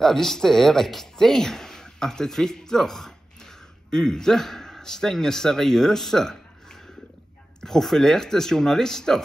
Ja, Hvis det er riktig at Twitter utestenger seriøse, profilerte journalister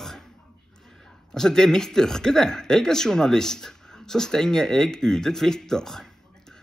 Altså, det er mitt yrke, det. Jeg er journalist. Så stenger jeg ute Twitter.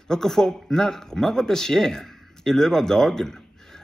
Dere får nærmere beskjed i løpet av dagen.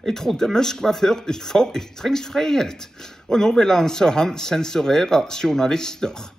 Jeg trodde Musk var for, ytringsfrihet, og nå vil altså han sensurere journalister.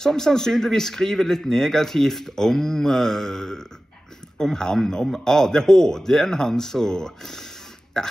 Som sannsynligvis skriver litt negativt om, uh, om han, om ADHD-en hans og ja,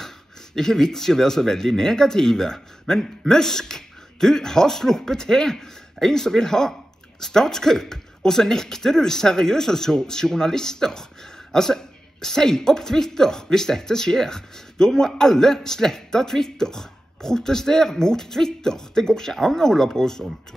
Ikke vits i å være så veldig negative. Men Musk, du har sluppet til en som vil ha statskupp, og så nekter du seriøse journalister. Altså, Si opp Twitter hvis dette skjer. Da må alle slette Twitter. Protester mot Twitter. Det går ikke an å holde på sånt.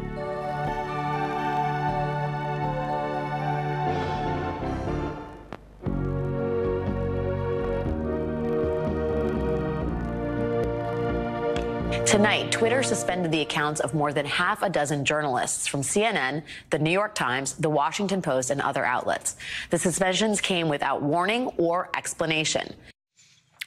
Tonight, Twitter suspended the accounts of more than half a dozen journalists from CNN, The New York Times, The Washington Post, and other outlets. The suspensions came without warning or explanation.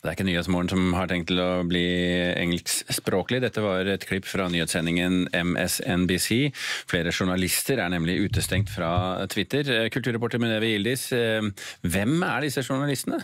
Det er ikke Nyhetsmorgen som har tenkt til å bli engelskspråklig. Dette var et klipp fra nyhetssendingen MSNBC. Flere journalister er nemlig utestengt fra Twitter. Kulturreporter Muneve Gildis, eh, hvem er disse journalistene?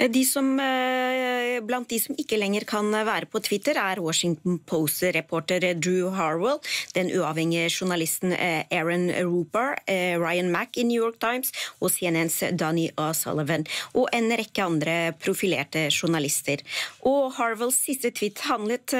Eh, de som, eh, blant de som ikke lenger kan være på Twitter, er Washington Post-reporter Drew Harwell, den uavhengige journalisten eh, Aaron Rooper, Ryan Mack i New York Times og CNNs Danny O'Sullivan, og en rekke andre profilerte journalister. Og Harwells siste tweet handlet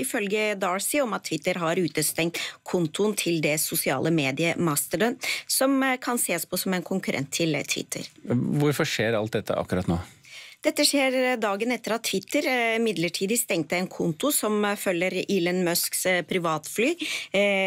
ifølge Darcy om at Twitter har utestengt kontoen til det sosiale mediet Mastodon, som kan ses på som en konkurrent til Twitter. Hvorfor skjer alt dette akkurat nå? Dette skjer dagen etter at Twitter eh, midlertidig stengte en konto som eh, følger Elon Musks eh, privatfly.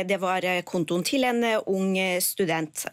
Det var kontoen til en ung student.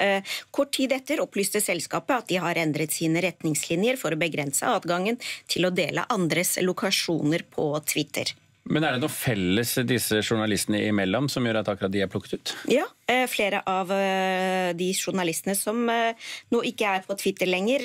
Kort tid etter opplyste selskapet at de har endret sine retningslinjer for å begrense adgangen til å dele andres lokasjoner på Twitter. Men er det noe felles disse journalistene imellom som gjør at akkurat de er plukket ut? Ja, eh, flere av eh, de journalistene som eh, nå ikke er på Twitter lenger,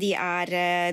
de, er,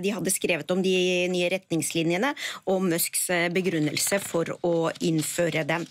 de hadde skrevet om de nye retningslinjene og Musks begrunnelse for å innføre dem.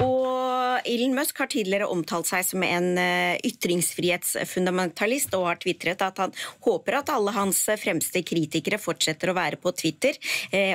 Og Elon Musk har tidligere omtalt seg som en ytringsfrihetsfundamentalist og har tvitret at han håper at alle hans fremste kritikere fortsetter å være på Twitter,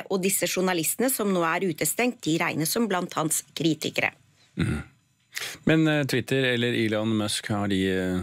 og disse journalistene som nå er utestengt, de regnes som blant hans kritikere. Mm. Men uh, Twitter eller Elon Musk, har de uh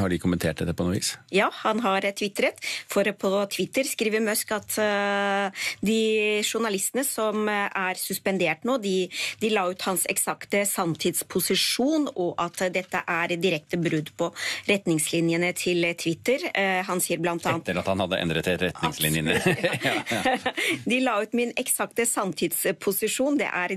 har de kommentert dette på noe vis? Ja, han har tvitret. For på Twitter skriver Musk at uh, de journalistene som er suspendert nå, de, de, la ut hans eksakte sanntidsposisjon, og at dette er direkte brudd på retningslinjene til Twitter. Uh, han sier blant annet Etter at han hadde endret retningslinjene? ja, ja. De la ut min eksakte sanntidsposisjon. Det er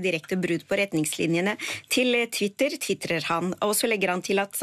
direkte brudd på retningslinjene til Twitter, tvitrer han. Og så legger han til at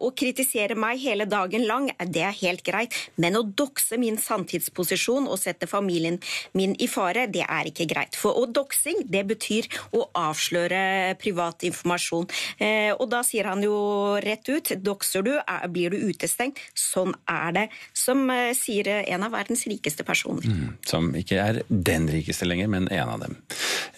å kritisere meg hele dagen lang, det er helt greit, men å dokse min samtidsposisjon og sette familien min i fare, det er ikke greit. For og doksing, det betyr å avsløre privat informasjon. Eh, og da sier han jo rett ut, dokser du, blir du utestengt. Sånn er det. Som eh, sier en av verdens rikeste personer. Mm, som ikke er den rikeste lenger, men en av dem.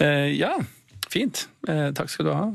Eh, ja, fint. Eh, takk skal du ha.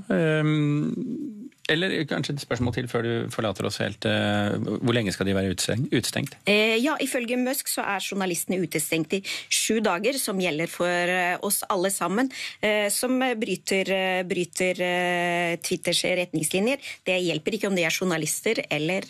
Eller kanskje et spørsmål til før du forlater oss helt. Eh, hvor lenge skal de være utestengt? Eh, ja, Ifølge Musk så er journalistene utestengt i sju dager, som gjelder for eh, oss alle sammen. Eh, som bryter, eh, bryter eh, Twitters retningslinjer. Det hjelper ikke om de er journalister eller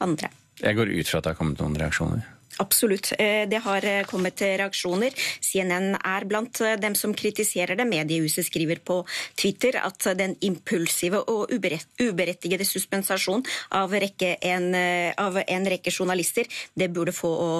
andre. Jeg går ut fra at det har kommet noen reaksjoner? Absolutt. Eh, det har eh, kommet reaksjoner. CNN er blant eh, dem som kritiserer det. Mediehuset skriver på Twitter at den impulsive og uberettigede suspensasjonen av, en, av en rekke journalister, det burde få å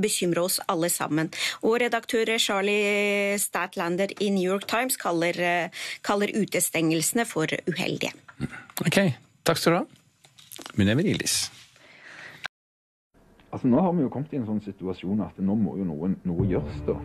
bekymre oss alle sammen. Og redaktør Charlie Statlander i New York Times kaller, kaller utestengelsene for uheldige. Ok, takk skal du ha. Munever Ilis. Altså Nå har vi jo kommet i en sånn situasjon at nå må jo noe, noe gjøres, da.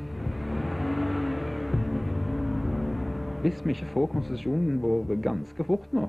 Hvis vi ikke får konsesjonen vår ganske fort nå,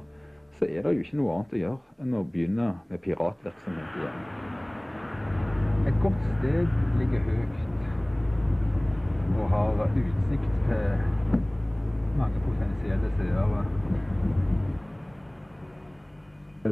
så er det jo ikke noe annet å gjøre enn å begynne med piratvirksomhet igjen. Et godt sted ligger høyt og har utsikt til mange potensielle seere.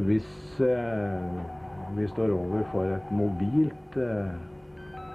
Hvis eh, vi står overfor et mobilt,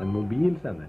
en mobil sender.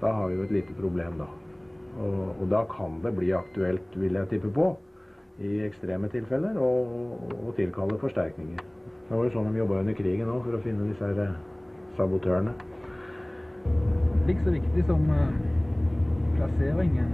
da har vi jo et lite problem, da. Og, og, da kan det bli aktuelt, vil jeg tippe på, i ekstreme tilfeller, å tilkalle forsterkninger. Det var jo sånn de jobba under krigen òg, for å finne disse her eh, sabotørene. Like så viktig som uh, plasseringen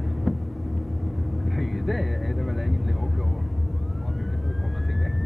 høyde er det vel egentlig òg å ha mulighet til å komme seg vekk.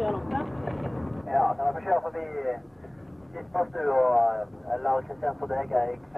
Kan du kjøre nok der? Ja, kan få kjøre forbi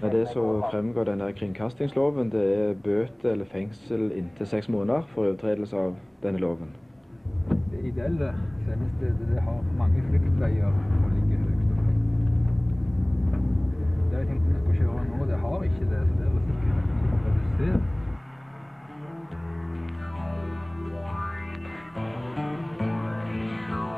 det som fremgår denne kringkastingsloven, det er bøter eller fengsel inntil seks måneder for overtredelse av denne loven. Det ideelle sendestedet det har mange fluktveier og ligger høyt oppe. Det jeg tenkte vi skulle kjøre nå, det har ikke det, så det er risikoen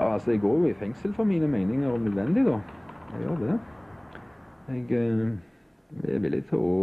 redusert. altså, jeg går jo i fengsel for mine meninger om nødvendig, da. Jeg gjør det. Jeg eh, er villig til å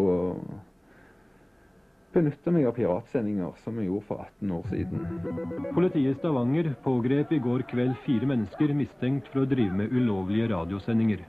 benytte meg av piratsendinger, som jeg gjorde for 18 år siden. Politiet i Stavanger pågrep i går kveld fire mennesker mistenkt for å drive med ulovlige radiosendinger.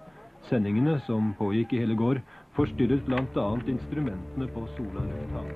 Sendingene, som pågikk i hele går, forstyrret bl.a. instrumentene på Sola lufthavn.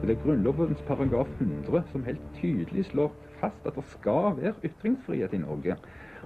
Det er Grunnlovens paragraf 100 som helt tydelig slår fast at det skal være ytringsfrihet i Norge.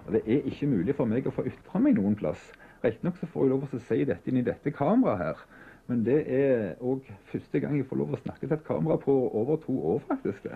Og Det er ikke mulig for meg å få ytre meg noen plass. Riktignok får jeg lov å si dette inn i dette kameraet her. Men det er òg første gang jeg får lov å snakke til et kamera på over to år, faktisk.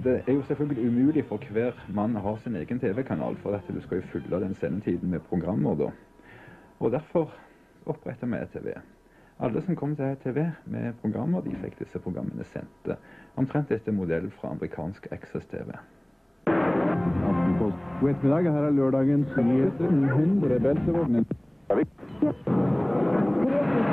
det. Er jo selvfølgelig umulig for hver mann å ha sin egen TV-kanal, for at du skal jo fylle den sendetiden med programmer da. Og derfor oppretter vi ETV. Alle som kom til TV med programmer, de fikk disse programmene sendt. Omtrent etter modell fra amerikansk Access TV. God ettermiddag. Her er lørdagens nyheter. 100 beltevogner.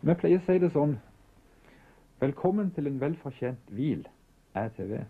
Vi pleier å si det sånn Velkommen til en velfortjent hvil, er TV.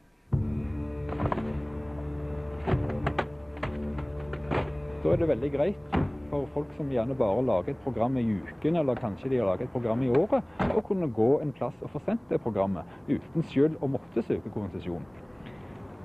Da er det veldig greit for folk som gjerne bare lager et program i uken, eller kanskje de har laget et program i året, å kunne gå en plass og få sendt det programmet uten selv å måtte søke konsesjon.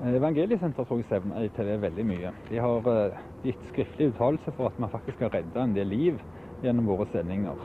Evangeliesenteret tror jeg sevner TV veldig mye. De har uh, gitt skriftlig uttalelse for at vi faktisk har redda en del liv gjennom våre sendinger.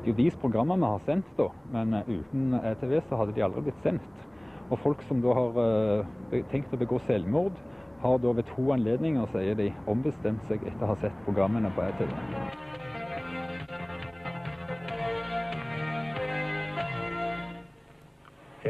Det er jo deres programmer vi har sendt, da, men uh, uten ETV så hadde de aldri blitt sendt. Og folk som da har uh, tenkt å begå selvmord, har da ved to anledninger, sier de, ombestemt seg etter å ha sett programmene på ETV.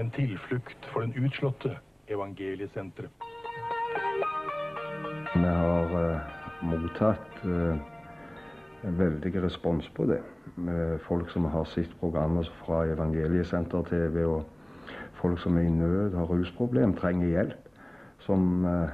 En tilflukt for den utslåtte, evangeliesenteret. Vi har uh, mottatt uh, en veldig respons på det. Uh, folk som har sett programmet fra Evangeliesenter TV, og folk som er i nød, har rusproblem, trenger hjelp. Som uh,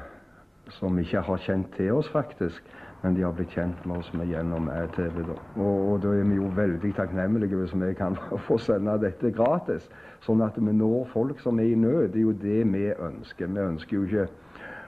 som ikke har kjent til oss, faktisk. Men de har blitt kjent med oss med gjennom TV. Da. Og, da er vi jo veldig takknemlige hvis vi kan få sende dette gratis. Sånn at vi når folk som er i nød. Det er jo det vi ønsker. Vi ønsker jo ikke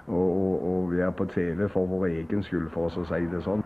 å, å, å være på TV for vår egen skyld, for oss å si det sånn.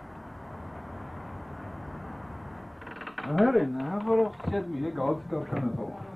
Her inne her har det skjedd mye galskap.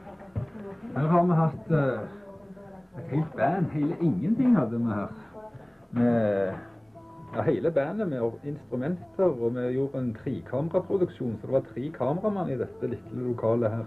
Her har vi hatt uh, et helt band. Hele ingenting hadde vi her med ja, hele bandet med instrumenter, og vi gjorde en trekameraproduksjon, så det var tre kameramann i dette lille lokalet her.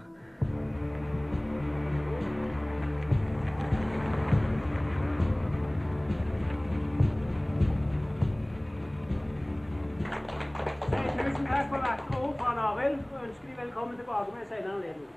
Tusen takk for vakre ord fra Arild, og ønsker de velkommen tilbake med senere anledning.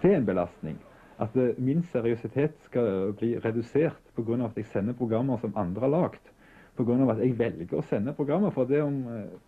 Det er en belastning at eh, min seriøsitet skal bli redusert pga. at jeg sender programmer som andre har lagd. Pga. at jeg velger å sende programmer. For det om eh,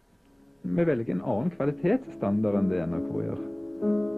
vi velger en annen kvalitetsstandard enn det NRK gjør.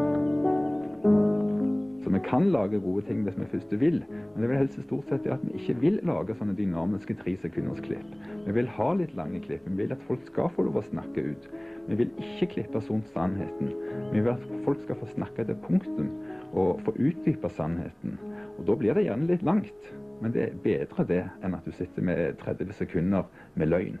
Lage gode ting hvis vi først vil. Men det vil helst stort sett være at vi ikke vil lage sånne dynamiske tresekundersklipp. sekunders klipp. Vi vil ha litt lange klipp. Vi vil at folk skal få lov å snakke ut. Vi vil ikke klippe sånn sannheten. Vi vil at folk skal få snakke til punktum og få utdype sannheten. Og da blir det gjerne litt langt. Men det er bedre det enn at du sitter med 30 sekunder med løgn.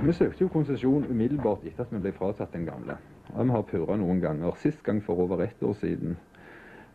Vi søkte jo konsesjon umiddelbart etter at vi ble fratatt den gamle. Og vi har purra noen ganger. Sist gang for over ett år siden.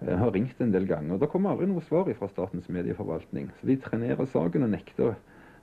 Jeg har ringt en del ganger. Det kommer aldri noe svar fra Statens medieforvaltning. Så de trenerer saken og nekter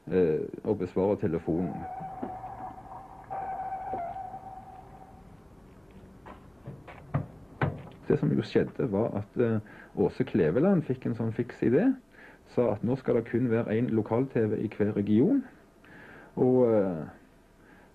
eh, å besvare telefonen. Det som jo skjedde, var at eh, Åse Kleveland fikk en sånn fiks idé. Sa at nå skal det kun være én lokal-TV i hver region. Og eh,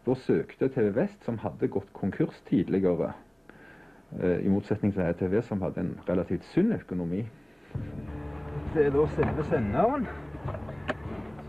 da søkte TV Vest, som hadde gått konkurs tidligere, eh, i motsetning til TV, som hadde en relativt sunn økonomi. Det er da selve senderen,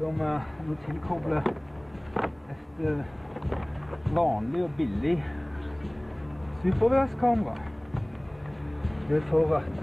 som eh, nå tilkobler et eh, vanlig og billig superværskamera. Er for at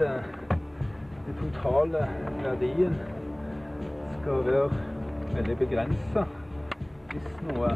den totale verdien skal være veldig begrensa hvis noe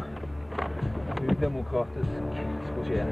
udemokratisk skulle skje.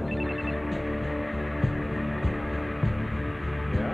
Ja.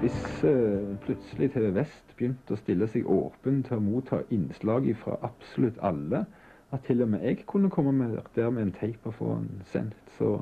Hvis uh, plutselig TV Vest begynte å stille seg åpen til å motta innslag fra absolutt alle, at til og med jeg kunne komme med der med en teip og få den sendt, så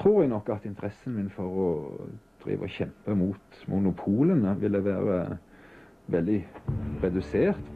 tror jeg nok at interessen min for å drive og kjempe mot monopolene ville være veldig redusert.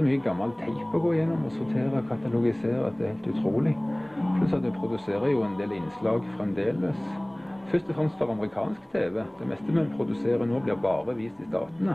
Så mye gammel teip å gå gjennom og sortere og katalogisere at det er helt utrolig. At jeg produserer jo en del innslag fremdeles. Først og fremst for amerikansk TV. Det meste vi produserer nå, blir bare vist i Statene.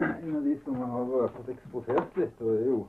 En av de som har fått eksportert litt, og er jo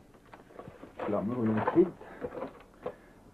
Flammehunden Kid.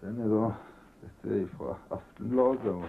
Den er da Dette er fra Aftenbladet, og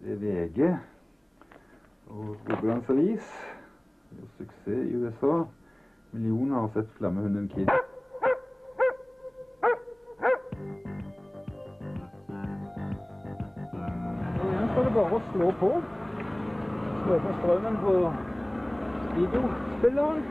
det er VG. Og Rogalands Avis. Det suksess i USA. Millioner har sett Flammehunden Kid. Så er det bare slå på. Slå på strømmen på videospilleren.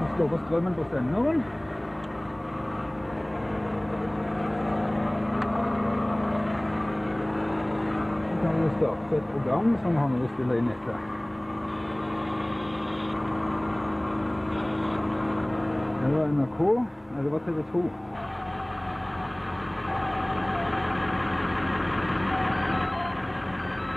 Og slå på strømmen på senderen. Så kan vi starte et program som har noe å stille inn etter. Det var NRK, nei det var TV 2.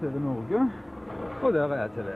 TV Norge, og der er TV.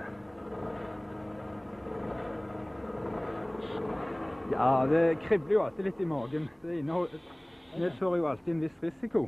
Ja, det kribler jo alltid litt i magen. Det medfører jo alltid en viss risiko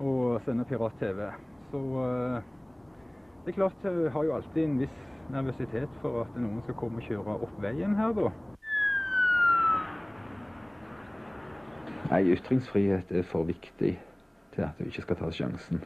å sende pirat-TV. Så eh, det er klart, jeg har jo alltid en viss nervøsitet for at noen skal komme og kjøre opp veien her, da. Nei, ytringsfrihet er for viktig til at vi ikke skal ta sjansen.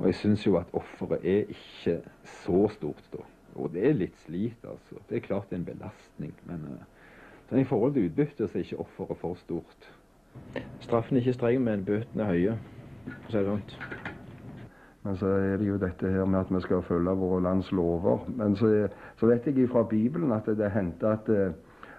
Og jeg syns jo at offeret er ikke så stort, da. Og det er litt slit, altså. Det er klart det er en belastning, men uh, sånn i forhold til utbytte så er ikke offeret for stort. Straffen er ikke streng, men bøtene er høye. For å si det sånt. Men så er det jo dette her med at vi skal følge våre lands lover. Men så, så vet jeg fra Bibelen at det hendte at, eh,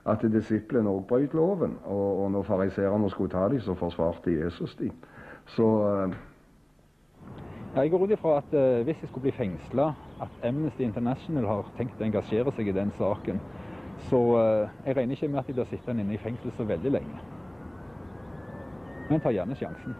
at disiplene òg brøt loven. Og, og når fariseerne skulle ta dem, så forsvarte Jesus dem. Så eh, Jeg går ut ifra at eh, hvis jeg skulle bli fengsla, at Amnesty International har tenkt å engasjere seg i den saken. Så eh, jeg regner ikke med at de blir sittende inne i fengsel så veldig lenge. Men tar gjerne sjansen.